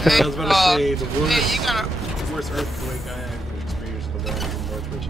I was about to say the Yeah, worst, you gotta. the worst earthquake I ever experienced was the one in Northridge.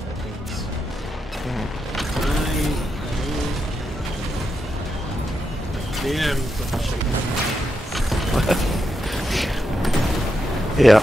I think it's nine. Damn, something shaking. Yeah.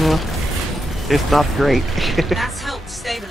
Well, it's not great. That's helped stabilize.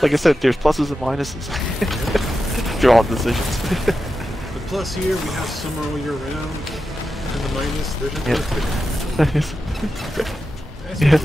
Like I said, there's pluses and minuses. Through all decisions. The plus here, we have summer all year round, and the minus, there's just Yeah. earthquake. That's Yeah.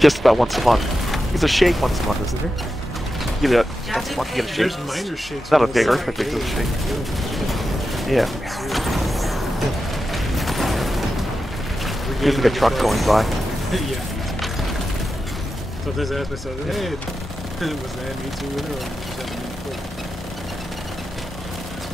Just about once a month. There's a shake once a month, isn't there? You get a once a month you get a shake. There's minor shakes. Not a big earthquake, but it's a shake. Yeah. Yeah. There's like a truck going by. yeah. Sometimes I ask myself, hey, was that me too with her? Or was that me before?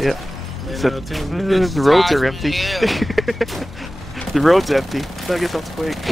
Yeah. And Said, I'll tell "Uh, him, the roads are empty. the road's empty. I guess that's quick. when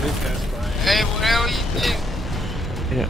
they pass. Hey, whatever you do. yeah.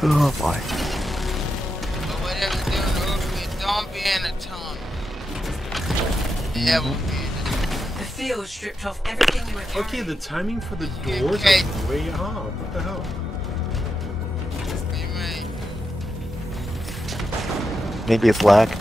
Oh my. But whatever you do in don't be in a tunnel. Never be in. The field stripped off everything you were carrying. Okay, the timing for the doors Okay. is way off. What the hell? What do you mean? Maybe it's lag. I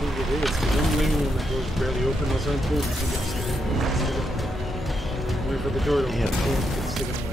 think it is, because I'm waiting when the door's barely open, unless I'm pulled, you can get sticking. Wait for the door to open, Yeah.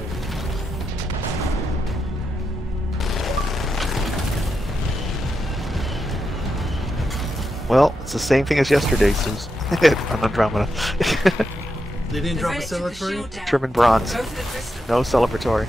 Well, it's the same thing as yesterday, Suze. on Andromeda. They didn't drop a relic took the celebratory? shield down. Trim and bronze. Go for the crystal. No celebratory.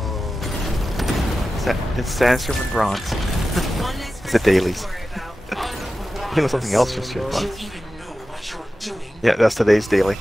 Oh, Sa- It's Sandstorm and bronze. It's the dailies. I think it was something else just here. But- even know what you're doing. Yeah, that's today's daily.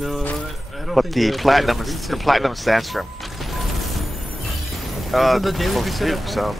no, I don't But think the platinum have is the yet. platinum is Sandstorm. Uh, the daily close reset to, so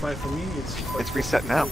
For me, it's it's reset now.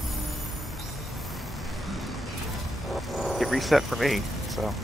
reset for me. So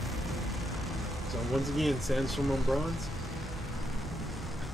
So once again, Sandstorm on bronze.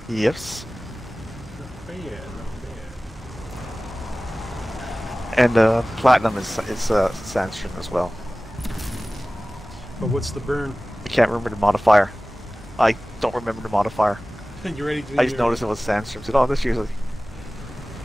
yes, Not bad, not bad. and uh, platinum is is uh, Sandstorm as well. But what's the burn? I can't remember the modifier. I don't remember the modifier. you ready to? I just noticed it was Sandstorm. Said, "Oh, this usually."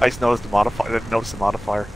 I just noticed the modifier. I didn't notice the modifier.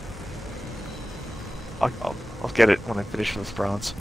I'll, I'll, I'll get it when I finish with this bronze.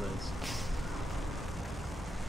Nice.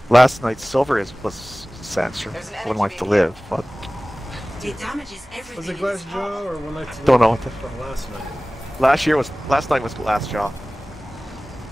Last night's silver is was Sandstorm. There's an One life to live, but It damages everything. Was it Glass its Jaw or one night to Don't know what the- from last night? last year was last night was Glass Jaw.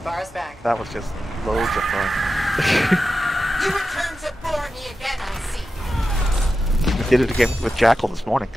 Bar's back. That was just loads of fun. did it again with Jackal this morning.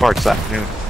or this afternoon.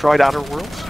Have tried Outer Worlds?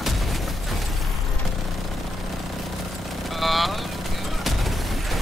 Uh,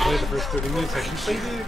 Played the first 30 minutes. Have you played it,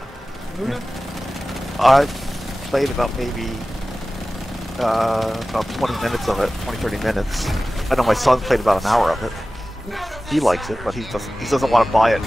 Luna? I played about maybe uh, about 20 minutes of it, 20, 30 minutes. I know my son played about an hour of it. He likes it, but he doesn't. He doesn't want to buy it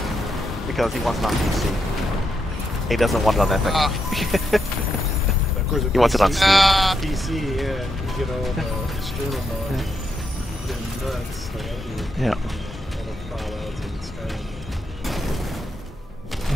because he wants it on PC. He doesn't want it on Epic. uh, Of course, with He wants it on PC, Steam. uh, PC, yeah, you get all the external mods. They're nuts. Like, Yeah. all the Fallouts and Skyrim.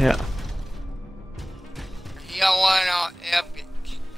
yeah. you don't want it on Epic.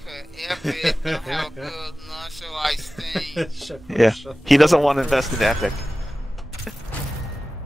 'cause Epic don't have a good launcher like Steam. Shut- Yeah. He doesn't want to invest in Epic.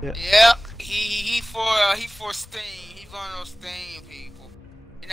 yeah. Yep, he he for uh, he for Steam. He's one of those Steam people.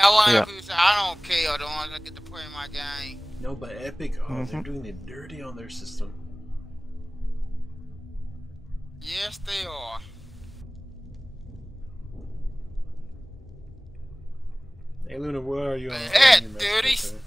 And I one Yeah. of the people say I don't care. I don't want to get to play my game. No, but Epic, oh, they're Mhm. doing it dirty on their system. Yes, they are. Hey, Luna, where are you? on- Hey, dirty message.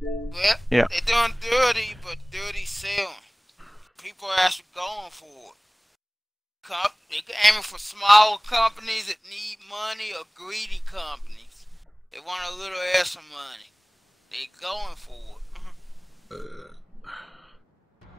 Well, Yeah. they're doing dirty, but dirty selling. People are actually going for it. Com- they're aiming for small companies that need money or greedy companies. They want a little extra money. They're going for it.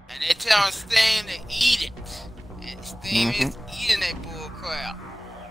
And they're telling Steam to eat it. And Steam is eating that bull crap.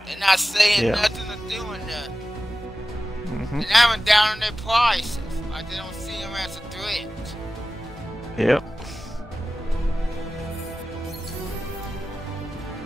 They're not saying Yeah. nothing or doing nothing. hmm They're not even down on their prices. Like they don't see them as a threat. Yep.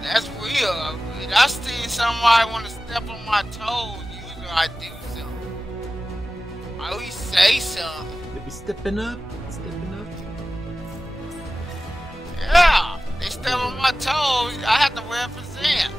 That's real. I see somebody want to step on my toes, usually I do something. I always say something. They be stepping up, stepping up. Yeah, they step on my toes. I have to represent.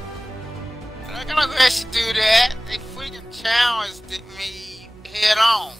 And I'm not gonna let you do that. They freaking challenged me head on.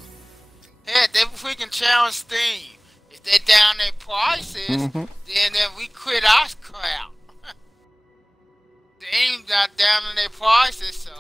Head, they freaking challenged Steam. If they down their prices, Mhm. then then we quit our crap. Steam's not down on their prices, so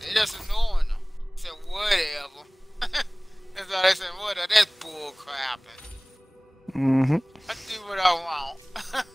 they just ignoring them. So whatever. That's they said whatever. That's bull crapping. hmm I do what I want.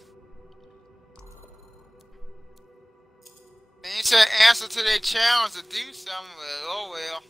they ain't said answer to their challenge to do something, but oh well.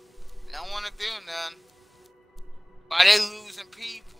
They don't want to do nothing. Why they losing people?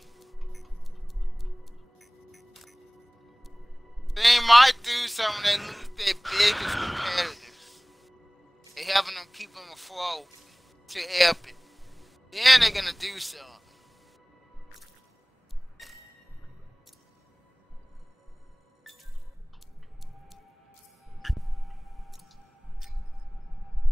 They might do something, they lose their biggest competitors. They having them keep them afloat to Epic. Then they're gonna do something.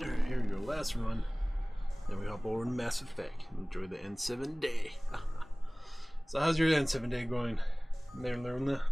Alright, here we go. Last run. Then we hop over to Mass Effect. Enjoy the N7 day. so how's your N7 day going? There, Luna?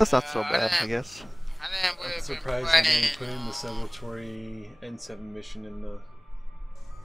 That's not so bad, I guess. I didn't really I'm been surprised you playing, didn't put in the Salvatore N7 mission in the.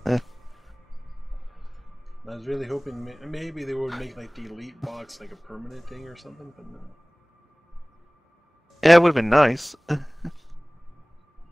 Eh. I was really hoping maybe they would make like the elite box like a permanent thing or something, but no. Yeah, it would have been nice.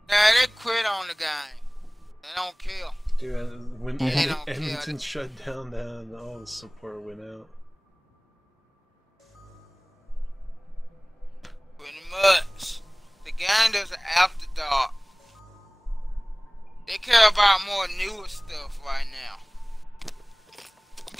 Nah, they quit on the game. They don't kill. Dude, uh, when. They don't care. Edmonton shut down, then all the support went out. Pretty much. The game does an after dark. They care about more newer stuff right now.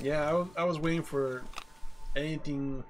Yeah, I was, I was waiting for anything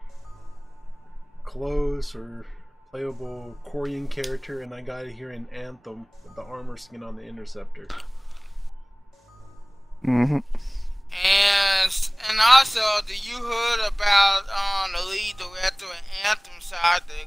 close or playable Quarian character, and I got it here in Anthem with the armor skin on the Interceptor. Mm-hmm. And and also, do you heard about um the lead director of Anthem side the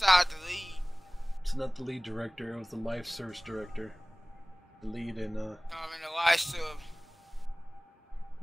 the lead? It's not the lead director; it was the life service director. The lead in, uh, I mean the life stuff.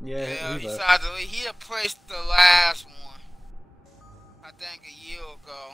yeah, Yeah, he he left. the lead. He replaced the last one. I think a year ago.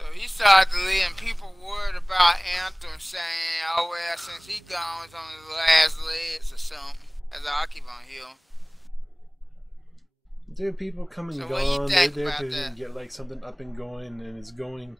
So he started the lead, and people worried about Anthem saying, "Oh well, since he gone, it's on his last legs or something." As I keep on hearing. Dude, people come and So what gone. They're there to that? get like something up and going, and it's going.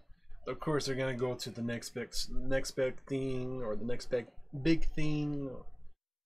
Of course, they're gonna go to the next big, next big thing, or the next big, big thing, or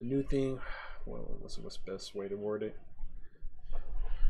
the new thing. Well, what's what's the best way to word it?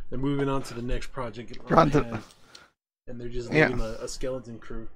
They're moving on to the next project, on On hand, and they're just Yeah. leaving a, a skeleton crew.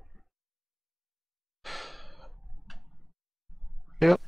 Yep.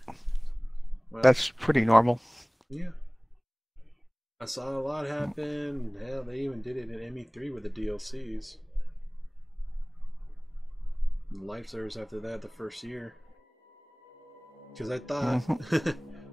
Well, That's pretty normal. yeah. I saw a lot happen. Hell, they even did it in ME3 with the DLCs. And Life service after that, the first year. Because I thought,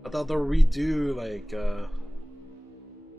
I thought they'll redo like uh,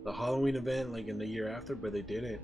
the Halloween event like in the year after, but they didn't.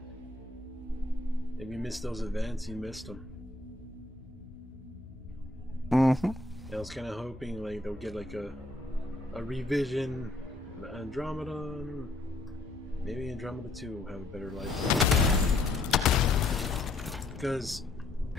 If you missed those events, you missed them. hmm I was kind of hoping like they'll get like a a revision, Andromeda. Maybe Andromeda 2 will have a better life. Because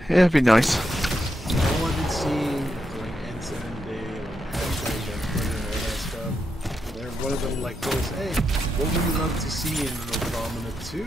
Yeah, it'd be nice. all I've been seeing for like N7 Day, one of them like goes, hey, what would you love to see in Andromeda 2?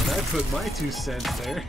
And I put my two cents there.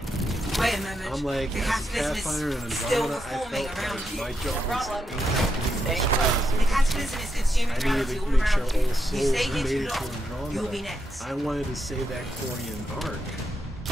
Wait a minute. I'm like, the as cataclysm Pathfinder is and still Andromeda, I performing felt around like you. my job was Problem. incomplete. The cataclysm is consuming I needed to make sure around you. all You souls stay made it to long, you'll Andromeda. next. I wanted to save that Quarian arc.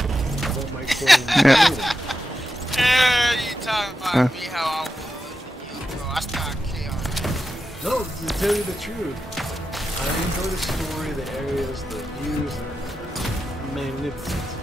I want my Quarian gold. Yeah, you talking about Huh. me how I was a young bro. I started killing. No, to tell you the truth, I enjoy the story, the areas, the views are magnificent.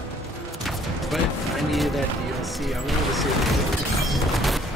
But I needed that DLC. I wanted to see the difference.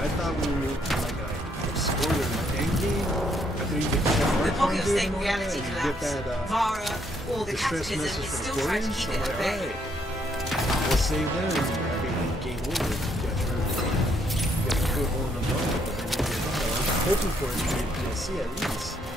I thought when we like I scored in the end game, after you get that The arc pocket of stable and reality you get that uh, Vara, or the cataclysm is still trying to keep so it at bay. alright, we'll save them. I mean, game over. You got your, you got your foot on the ball, but then you get, I was hoping for it to be a DLC at least.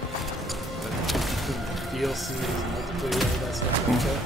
But DLC is multiplayer, all that stuff like that.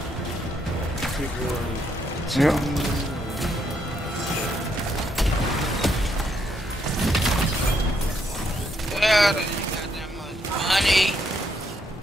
People are Yeah. cheating. Yeah, they ain't got that much money.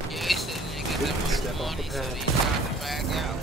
Yeah, he said they ain't got that much Step off the money, so path. they trying to back out.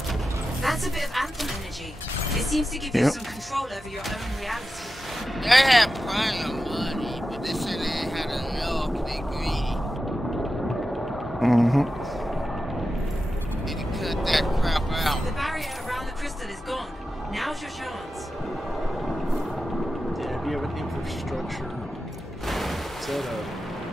That's a bit of anthem energy. It seems to give you Yep. some control over your own reality. They had plenty of money, but they said they ain't had enough. They greedy. hmm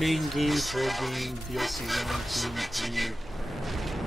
main game, full game, DLC one, two, three. You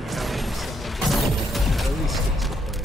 have like someone that at least sticks to the plan.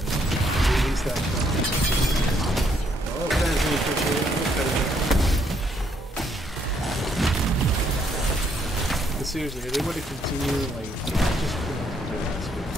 At least that. Oh, that's really picture. Look at it. But seriously, if they would have continued, like, just put it last week.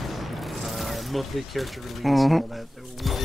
Uh, monthly character release and all that, it would have been more.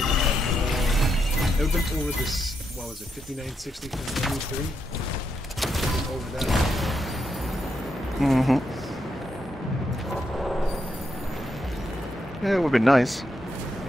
It would have been over this, what was it, 5960 from ME3? Over that. Mm-hmm. Yeah, it would have been nice. It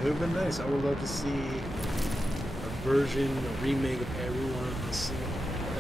would have been nice. I would love to see a version, a remake of every one of the single,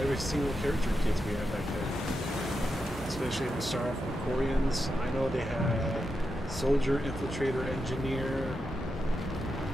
every single character kits we have back there. Especially if we start off with Quarians. I know they had Soldier, Infiltrator, Engineer,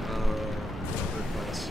uh, what other class?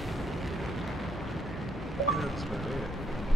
Yeah, that's about it.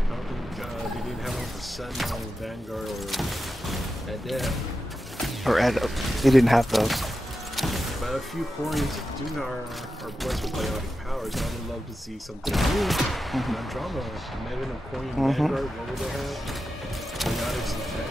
I don't think uh, they didn't have one for Sentinel, Vanguard, or Adept. Or Ed, they didn't have those. But a few that do are, are blessed with biotic powers. I would love to see something new. Mm-hmm. Andromeda. Imagine a Quarian Vanguard. What would they have? Biotics and tech.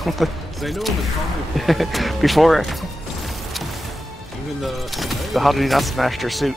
Because I know in the comic book, uh, Before, even the Sumerians, how did he not smash their suit?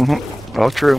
Mm-hmm. Oh, true.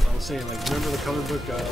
I was saying, like, remember the comic book, um, uh,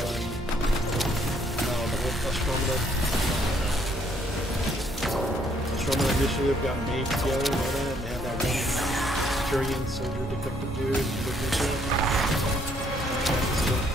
the whole Andromeda initiative got made together and all that, and they had that one soldier detective dude who looked into it.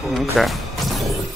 And Okay. like,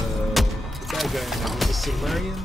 uh, the bad guy in there was a Salarian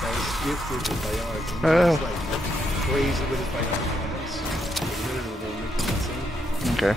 gifted with biotics, and like, crazy with his insane. Okay.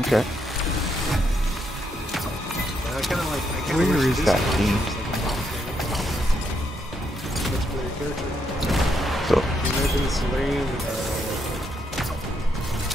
Okay. And I kind of like. I kinda Where is that team? So, imagine the with uh,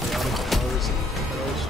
biotic powers and powers?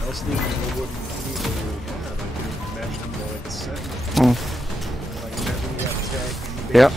I was thinking what would he really have? I could imagine more like a set. mm, Yep.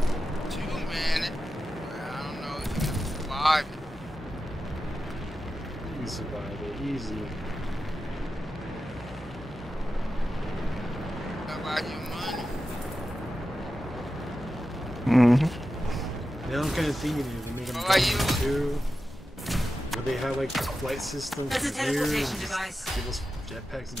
Like flight systems That's a for gears teleportation and device. Give us jetpacks and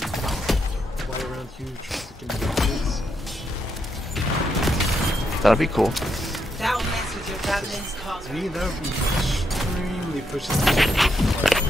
fly around huge freaking buildings? That'd be cool. That'll mess with your javelin's To me, that would be extremely pushing the like,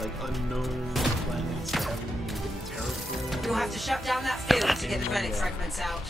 like unknown planets that haven't even been terraformed. You'll have to shut down that field to get the relic fragments out.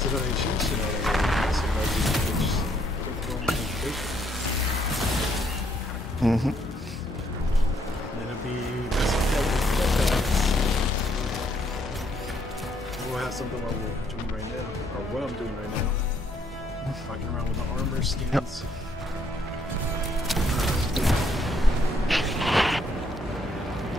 So then they should shit out of it. So like, Then best jetpacks. We'll have something what we're doing right now, or what I'm doing right now. Walking around with the armor skins.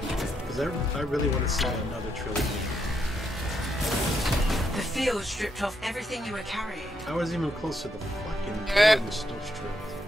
Because I, I really want to see another trilogy. The field stripped off everything you were carrying. I was even close to the fucking Yeah. door was still stripped.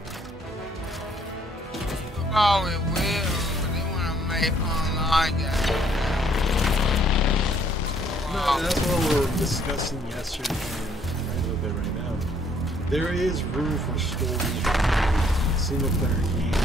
Probably will, but they want to make online games. No, that's what we were discussing yesterday and a little bit right now. There is room for story single player games.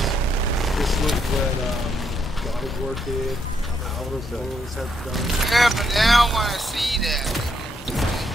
Just look what um, God of War did, Outer Worlds have done. Yeah, but they don't want to see that.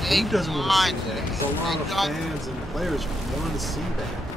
They Who doesn't want to see that? to a lot of fans and players want to see that.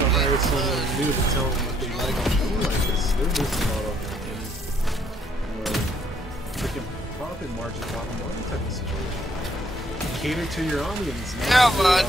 To hire someone new to tell them what they like and don't like. Because they're losing out on freaking, profit margin, bottom line type of situation. Cater to your audience, Yeah, your,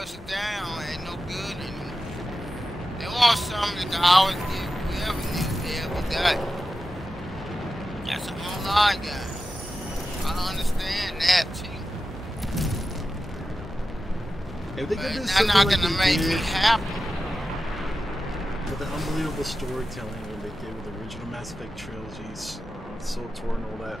storytelling when they did with the original Mass Effect trilogies, uh, Soul Tour and all that,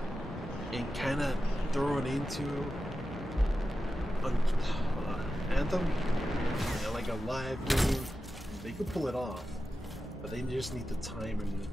and kind of throw it into an, uh, Anthem, like a live game, they could pull it off. But they just need the time and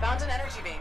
Found an energy beam.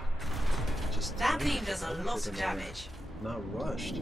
just That beam does a lot of damage. Not rushed.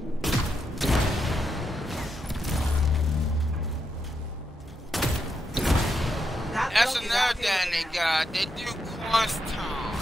Another active thing they got. They do crunch time.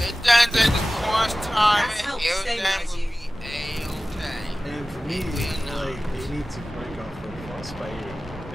They think that the crunch time That's everything will be a-okay. And for me, Maybe not. like they need to break off the Frostbite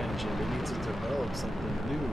engine. They need to develop something new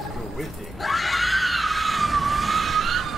to go with it.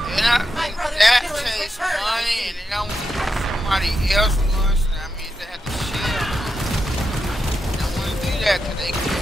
And I, My brother's that takes money, and they don't want somebody else lunch. and That means they have to share. They don't want to do that because they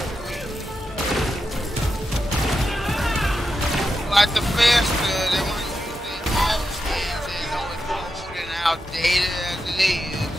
Like the Festa, they want to use their own skins. They know it's old and outdated as it is.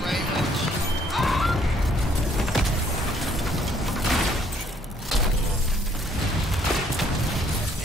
Way.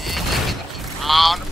And they get keep all the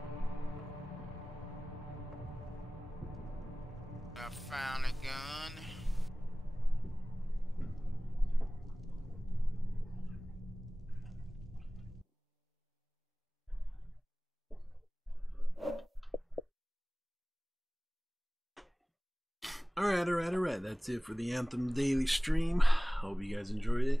Alright, alright, alright. That's it for the Anthem Daily stream. Hope you guys enjoyed it.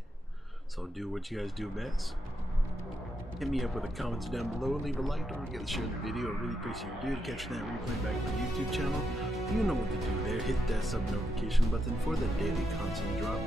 So do what you guys do best. Hit me up with the comments down below. and Leave a like. Don't forget to share the video. I really appreciate you do. Catch that replay back on the YouTube channel. You know what to do there. Hit that sub notification button for the daily content drop.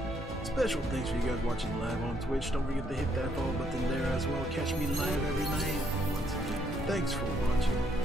Special thanks for you guys watching live on Twitch. Don't forget to hit that follow button there as well. Catch me live every night. Once again, thanks for watching.